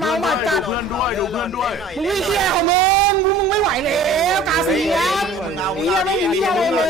เมาหมัดจัดเพื่อนด้วยดูเพื่อนด้วยมึงไม่เชี่ยของมึงมึงมึงไม่ไหวแล้วกาเซียนไอ้เหี้ยไม่มีเชี่ยอะไรเลย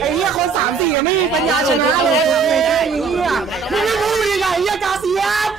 ไอ้เหี้ยคนสามสี่ไม่มีปัญญาชนะเลยไอ้เหี้ยมึงไม่รู้ยังไงไอ้เหี้ยกาเซียน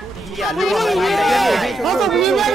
มึงพูดอย่างนี้เลยเขาส่งมึงยิ้มเลย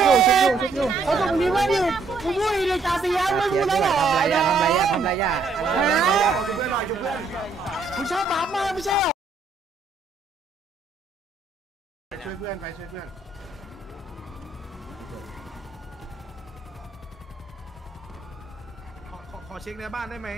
เขาส่งมึงยิ้มเลยดิมึงพูดอย่างนี้กาเซียนไม่พูดแล้วหรอทำไรอะทำไรอะทำไรอะมึงชอบบัฟมากไม่ใช่หรอช่วยเพื่อนไปช่วยเพื่อน ขอขอขอเช็คในบ้านได้ไหม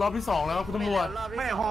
รอบที่สองแล้วคุณตำรวจไม่ฮอ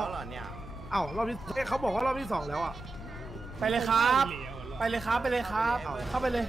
เอ้ารอบที่เอ๊ะเขาบอกว่ารอบที่สองแล้วอะไปเลยครับ ไปเลยครับไปเลยครับ เข้าไปเลย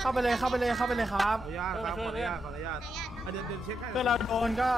เข้าไปเลยเข้าไปเลยเข้าไปเลยครับขออนุญาตครับขออนุญาตขออนุญาตอะเดี๋ยวเดี๋ยวเช็คให้เพื่อเราโดนก็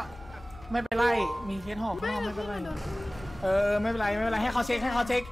ไม่เป็นไรมีเคสหอมข้างนอกไม่เป็นไรเออไม่เป็นไรไม่เป็นไรให้เขาเช็คให้เขาเช็ค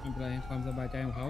ไม่เป็นไรความสบายใจของเขา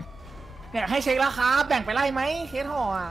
เนี่ยให้เช็คแล้วครับแบ่งไปไล่ไหมเคสห่ออะ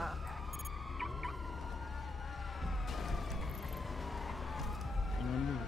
ตรงนั้นอยู่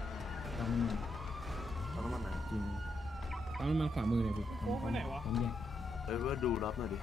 ตามมัน เอาน้ำมันไหน จริงตา มมันมาขวามือเลยพี่โอ้ไปไหนวะ แยกเอ้ยเพื่อนดูรับหน่อยดิ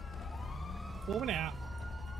โค้งไปไหนอะ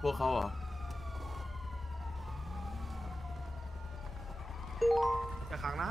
พวกเขาเหรอ อย่าขังนะ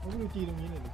ผมดูจีตรงนี้เลยดิ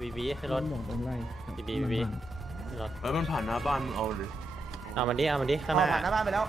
บีบีขึ้นรรถถบอกต้องไล่บีบีบีบี รถเอ้ยมันผ่านหน้าบ้านมึงเอาเลยเอามันดิ เอามันดิ ข้างหน้าผ่านหน้าบ้านไปแล้ว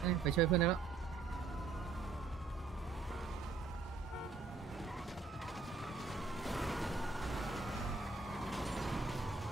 เอ้ยไปช่วยเพื่อนได้แล้ว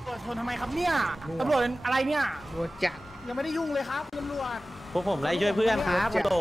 ตำรวจชนทำไมครับเนี่ยตำรวจเป็นอะไรเนี่ย โดนจัด ยังไม่ได้ยุ่งเลยครับตำรวจพวกผมไล่ช่วยเพื่อนครับโอ้โห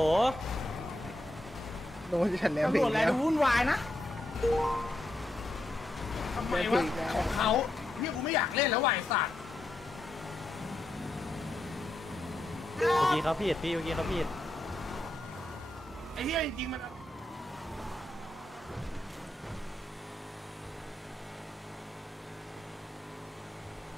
โดนจัดแล้วตำรวจอะไรดูวุ่นวายนะทำไมวะของเขาพี่กูไม่อยากเล่นแล้ววายสัตว์ เมื่อกี้เขาผิดพี่เมื่อกี้เขาผิดไอ้เหี้ยจริงๆมัน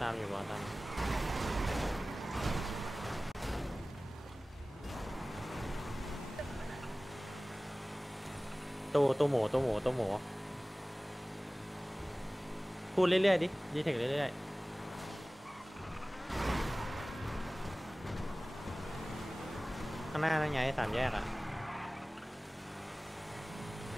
ตามอยู่บอตามตู้ตู้หมูตู้หมูตู้หมูพูดเรื่อยๆดิดีเทคเรื่อยๆ ข้างหน้านั่นไงสามแยกอะ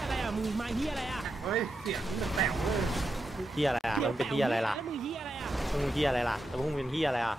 อะไรอะมึงมาเฮียอะไรอะเฮ้ย เสียงแปลกๆเว้ยที่อะไรอะมันเป็นที่อะไรล่ะแล้วมึงเฮียอะไรอะมึงที่อะไรล่ะแล้วมึงเป็นที่อะไรอะ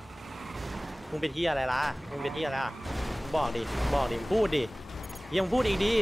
มึงเป็นที่อะไรล่ะมึงเป็นที่อะไรอะบอกดิบอกดิมึงพูดดิยังพูดอีกดิ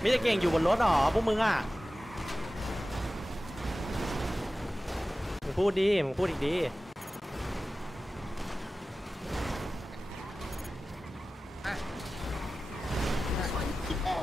ไม่ได้เก่งอยู่บนรถหรอพวกมึงอะมึงพูดดิมึงพูดอีกดิ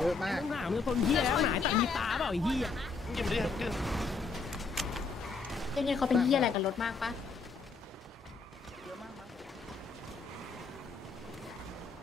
เยอะมากมึงหามึงคนเฮียแล้วหนาแต่มีตาเปล่าไอ้เฮียเรื่องนี้เขาเป็นเฮียอะไรกับรถมากปะ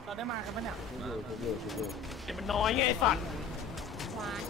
เราได้มากันปะเนี่ยมันน้อยไงไอ้สัตว์วาย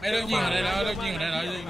ไม่เลิกยิงได้แล้วเลิกยิงได้แล้วเลิกยิง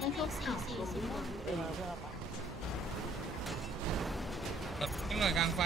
ยังชุบสี่สี่สี่ยิงหน่อยก ลางไฟ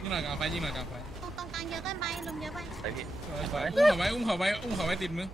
ยิงหน่อยกลางไฟยิงหน่อยกลางไฟตรงกลางเยอะเกินไปลุมเยอะไปอุ้มเขาไว้อุ้มเขาไว้อุ้มเขาไว้ติดมือ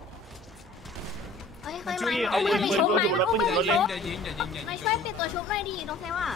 เฮ้ยเคยไหมเอาปืนไปชุบไหมเอาปืนไปชุบอย่ายิงอย่ายิงอย่ายิงมาช่วยปิดตัวชุบหน่อยดิน้องเทว่า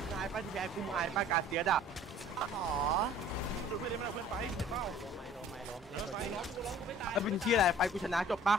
เป็นที่อะไรไฟกูชนะจบปะ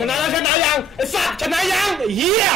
ชนะแล้วชนะยังไอ้สัตว์ชนะยังไอ้เหี้ย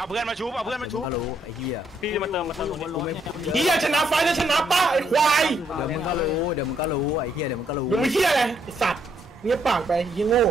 เอาเพื่อนมาชุบเอาเพื่อนมาชุบก็รู้ไอ้เหี้ยพี่มาเติมมาเติมกูไม่พูดเยอะเหี้ยชนะไฟแล้วชนะป้าไอ้ควายเดี๋ยวมึงก็รู้เดี๋ยวมึงก็รู้ไอ้เหี้ยเดี๋ยวมึงก็รู้มึงเป็นเหี้ยอะไรไอ้สัตว์เงียบปากไปเหี้ยโง่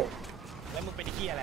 แล้วมึงเป็นที่อะไร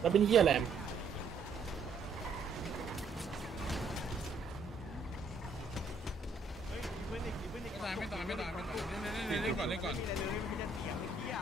แล้วเป็นเหี้ยอะไรไม่ตายไม่ตายไม่ตายไม่ตายเล่นเล่นก่อนเล่นก่อน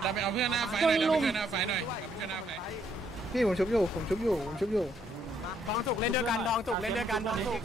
เราไปเอาเพื่อนหน้าไฟหน่อยเราไปเพื่อนหน้าไฟหน่อยเอาเพื่อนหน้าไฟพี่ผมชุบอยู่ผมชุบอยู่ผมชุบอยู่ ดองจุกเล่นด้วยกันดองจุกเล่นด้วยกันดองจุก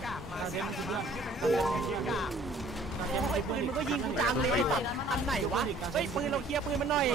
ปืนมึงก็ยิงกูจังเลยไอ้สัตว์อันไหนวะเฮ้ยปืนเราเคลียร์ปืนมันหน่อย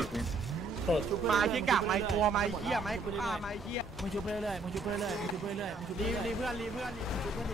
มาขี้กากไม้กลัวไม้เหี้ยไม้กูฆ่าไม้เหี้ยมึงชุบเรื่อยๆมึงชุบเรื่อยๆมึงชุบเรื่อยๆมึงชุบรีเรื่อยรีเพื่อนรีเพื่อนรี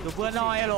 ๆดูเพื่อนหน่อยโหล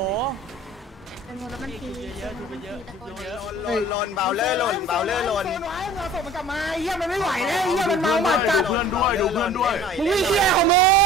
เป็นคนละมันทีเยอะทุกเยอะเยอะหล่นหล่นเบาเลยหล่นเบาเลยหล่นไว้เราส่งมันกลับมาเฮียมันไม่ไหวแล้วเฮียมันเมาหมัดจัดดูเพื่อนด้วยดูเพื่อนด้วยมึงไม่เฮียของมึงมึงมึง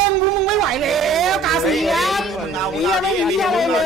ไหวแล้วกาเซียนเฮียไม่มีเฮียอะไรเลย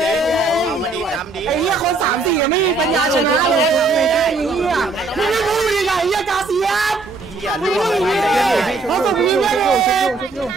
ไอ้เฮียคนสามสี่ไม่มีปัญญาชนะเลยไอ้เฮียมึงไม่รู้ยังไงเฮียกาเซียนมึงรู้ยังไงเขาส่งมึงนี่เว้ย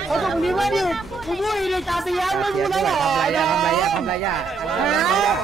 เขาส่งมึงนี่เว้ยดิมึงพูดอีกกาเซียนไม่พูดแล้วหรอทำไรอะทำไรอะทำไรอะ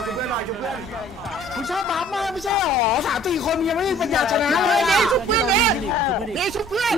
มึงชอบบัฟมากไม่ใช่หรอสามสี่คนยังไม่มีปัญญาชนะเลยนี่ชุบเพื่อนเนี่ย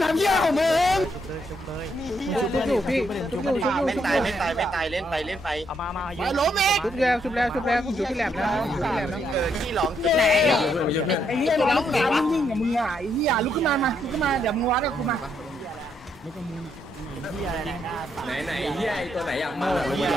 นี่ชุบเพื่อนน้ำเยี่ยของมึงชุบอยู่พี่ชุบอยู่ชุบอยู่ไม่ตายไม่ตายไม่ตายเล่นไปเล่นไปเอามามาไปล้มเองชุบแล้วชุบแล้วชุบแล้วชุบที่แหลมนะชุบที่แหลมนะเออขี้หลองขี้ไหนไอ้เหี้ยเราลุกขึ้นมานิ่งๆกับมึงอะไอ้เหี้ยลุกขึ้นมามาลุกขึ้นมาเดี๋ยวมึงวัดกับกูมา ไหนไหนเฮียไอตัวไหนอยากมา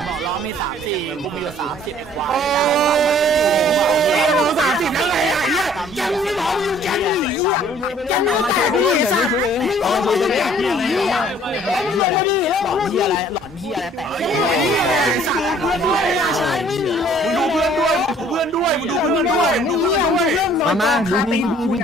บอกล้อมีสามสี่กูมีอยู่สามสิบไอ้ควายโอ้ยมึงสามสิบแล้วไงอะเหี้ยแกมึงไม่บอกมึงแกมึงหนีอะแกมึงแต่กูไอ้สัสมึงบอกมึงแกมึงหนีอะแล้วมึงลงมาดิแล้วมึงพูดดิอะไรหลอนเฮียอะไรแต่แกมึงหนีอะไอ้สัสเพื่อนด้วยอะใช้ไม่มีเลยดูเพื่อนด้วย เพื่อนด้วยมึงดูเพื่อนด้วยมึงดูเพื่อนด้วยมามาดูดีดูดี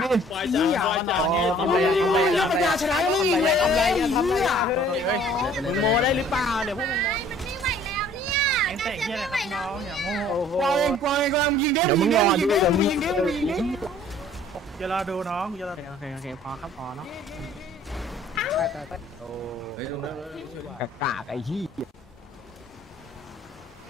เหี้ยเรื่องปัญญาชนะไม่ยิงเลยทำไรทำไรอะมึงโมได้หรือเปล่าเดี๋ยวพวกมึงมันไม่ไหวแล้วเนี่ยจะไม่ไหวแล้วกวางเองกวางเองกวางยิงเด้ยิงเด้ยิงเด้ยิงเด้ยิงเด้อย่ารอดูน้องอย่ารอโอเคโอเคพอครับพอเนาะเฮ้ยตรงนั้นกากากไอ้ที่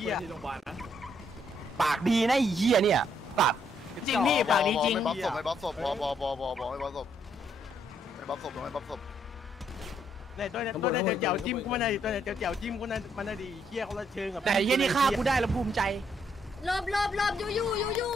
เหี้ยปากดีนะไอ้เหี้ยเนี่ยตัดจริงพี่ปากดีจริงไม่บ๊อบศพไม่บ๊อบศพบอบอบอบอบอไม่บ๊อบศพไม่บ๊อบศพไม่บ๊อบศพในตัวในตัวในเจียวจิ้มกูมันได้ตัวในเจียวจิ้มกูมันมันได้ดีเหี้ยเขาละเชิงกับแต่ไอ้เหี้ยนี่ฆ่ากูได้แล้วภูมิใจหลบหลบหลบอยู่อยู่อยู่อยู่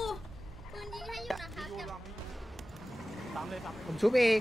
ปืนยิงให้อยู่นะครับอย่าซ้ำเลยซ้ผมชุบเอง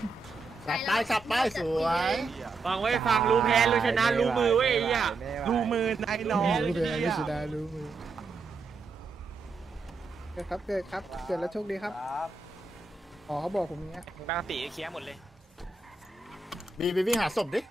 สับป้ายสับป้ายสวยฟังไว้ฟังรู้แพ้รู้ชนะรู้มือเว้ยไอ้เหี้ยำดูมือนายน้องรู้แพ้รู้ชนะรู้มือเกิดครับเกิดครับเกิดแล้วโชคดีครับอ๋อเขาบอกผมอย่างเงี้ยบางตีเคลียร์หมดเลยบีบีวิ่งหาศพดิ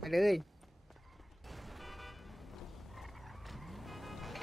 ไปเลย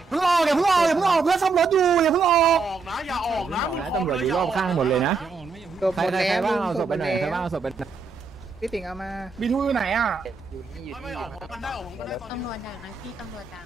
เพิ่งออกอย่าเพิ่งออกอย่าเพิ่งออกเพื่อนซ่อมรถอยู่อย่าเพิ่งออกออกนะอย่าออกนะตำรวจดูรอบข้างหมดเลยนะ ตัวหมดแล้วบ้างเอาศพไปไหนใครบ้างเอาศพไปพี่ติ๋งเอามาบินทูอยู่ไหนอะอยู่นี่อยู่ไม่นี่ออกกันได้ออกกันได้ตำรวจดักนะพี่ตำรวจดัก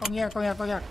ต้องแยกต้องแยกต้องแยก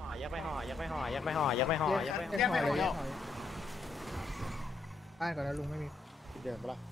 ห่อยักไปห่อยักไปห่อยักไปห่อยักไปห่อยักไปห่อแยกไปหมดแล้วบ้านก่อนนะลุงไม่มีเดินปะล่ะไ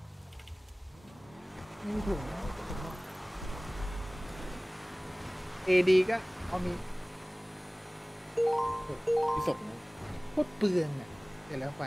ม่มีถุงเอดีก็เอามีมีศพนะโคตรเปลืองอะเสร็จแล้วไฟ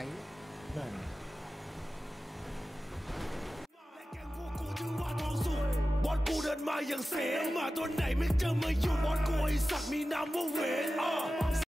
บอสกูเดินมาอย่างเสงมาตัวไหนไม่เจอมาอยู่บอสกูไอสักมีนามว่าเวน